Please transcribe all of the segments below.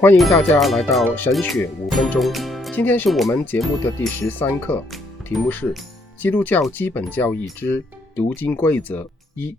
欢迎大家来到神学五分钟。今天是我们节目的第十三课，题目是《基督教基本教义之读经规则一》。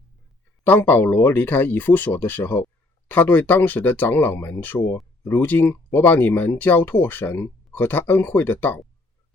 当保罗离开以弗所的时候，他对当时的长老们说：“如今我把你们交托神和他恩惠的道。”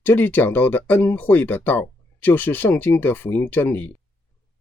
这里讲到的恩惠的道，就是圣经的福音真理。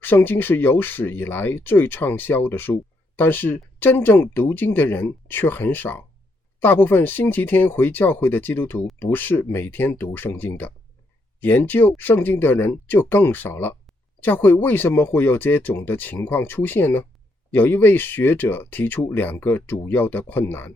圣经是有史以来最畅销的书，但是真正读经的人却很少。大部分星期天回教会的基督徒不是每天读圣经的，研究圣经的人就更少了。教会为什么会有这种的情况出现呢？有一位学者提出两个主要的困难。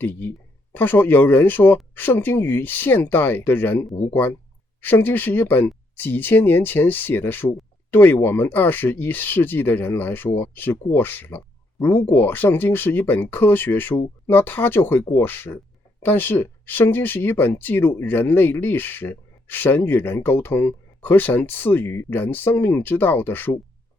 第一，他说有人说圣经与现代的人无关，圣经是一本几千年前写的书，对我们二十一世纪的人来说是过时了。如果圣经是一本科学书，那它就会过时。但是圣经是一本记录人类历史、神与人沟通和神赐予人生命之道的书，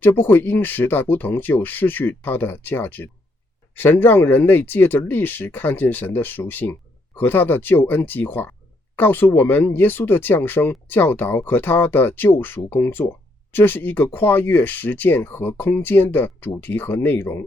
这不会因时代不同就失去它的价值。神让人类借着历史看见神的属性和他的救恩计划，告诉我们耶稣的降生、教导和他的救赎工作。这是一个跨越时间和空间的主题和内容。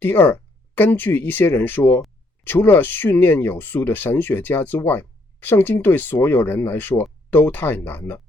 第二，根据一些人说，除了训练有素的神学家之外，圣经对所有人来说都太难了。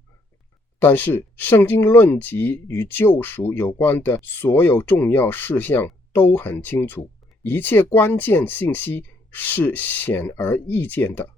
但是，圣经论及与救赎有关的所有重要事项都很清楚，一切关键信息是显而易见的。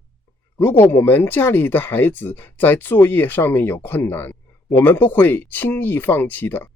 如果我们家里的孩子在作业上面有困难，我们不会轻易放弃的。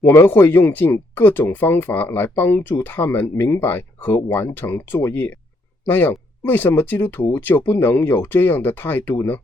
我们会用尽各种方法来帮助他们明白和完成作业。那样，为什么基督徒就不能有这样的态度呢？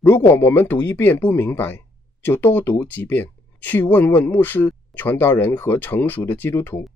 如果我们读一遍不明白，就多读几遍，去问问牧师、传道人和成熟的基督徒。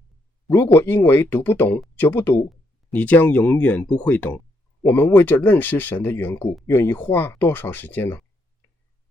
如果因为读不懂就不读，你将永远不会懂。我们为着认识神的缘故，愿意花多少时间呢？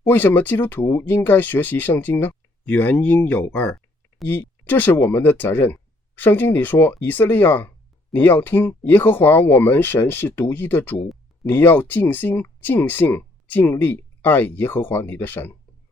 为什么基督徒应该学习圣经呢？原因有二：一，这是我们的责任。圣经里说：“以色列啊，你要听耶和华我们神是独一的主，你要尽心、尽性、尽力爱耶和华你的神。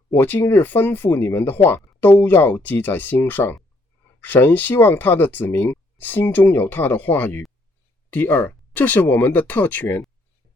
我今日吩咐你们的话，都要记在心上。”神希望他的子民心中有他的话语。第二，这是我们的特权。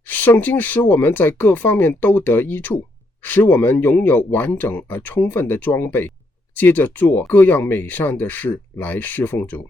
圣经使我们在各方面都得益处。使我们拥有完整而充分的装备，接着做各样美善的事来侍奉主。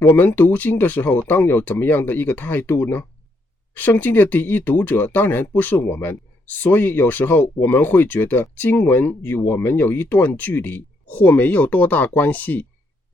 我们读经的时候，当有怎么样的一个态度呢？圣经的第一读者当然不是我们，所以有时候我们会觉得经文与我们有一段距离，或没有多大关系。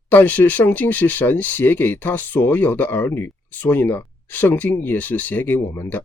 但是圣经是神写给他所有的儿女，所以呢，圣经也是写给我们的。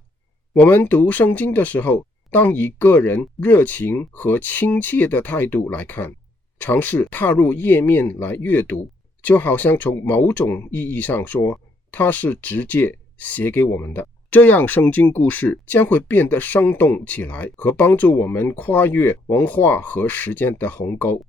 我们读圣经的时候，当以个人热情和亲切的态度来看，尝试踏入页面来阅读，就好像从某种意义上说，它是直接写给我们的。这样，圣经故事将会变得生动起来，和帮助我们跨越文化和时间的鸿沟。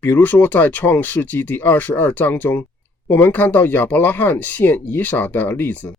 比如说，在创世纪第二十二章中，我们看到亚伯拉罕献以撒的例子。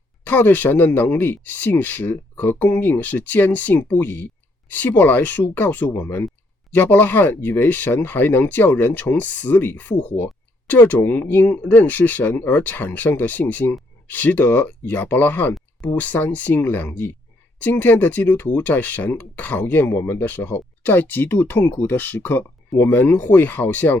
他对神的能力、信实和供应是坚信不疑。希伯来书告诉我们，亚伯拉罕以为神还能叫人从死里复活。这种因认识神而产生的信心，使得亚伯拉罕不三心两意。今天的基督徒在神考验我们的时候，在极度痛苦的时刻，我们会好像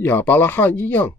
亚伯拉罕一样。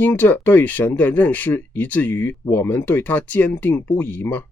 因着对神的认识，以至于我们对他坚定不移吗？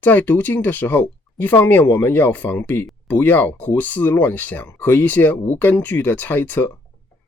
在读经的时候，一方面我们要防备，不要胡思乱想和一些无根据的猜测；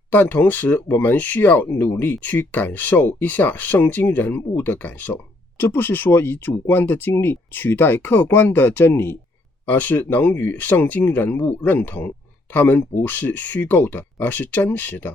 但同时，我们需要努力去感受一下圣经人物的感受。这不是说以主观的经历取代客观的真理，而是能与圣经人物认同，他们不是虚构的，而是真实的。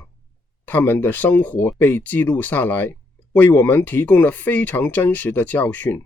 他们的生活被记录下来，为我们提供了非常真实的教训。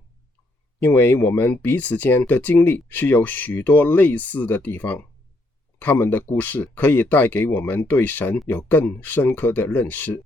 因为我们彼此间的经历是有许多类似的地方，他们的故事可以带给我们对神有更深刻的认识。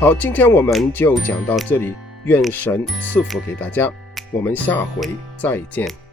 好，今天我们就讲到这里，愿神赐福给大家。我们下回再见。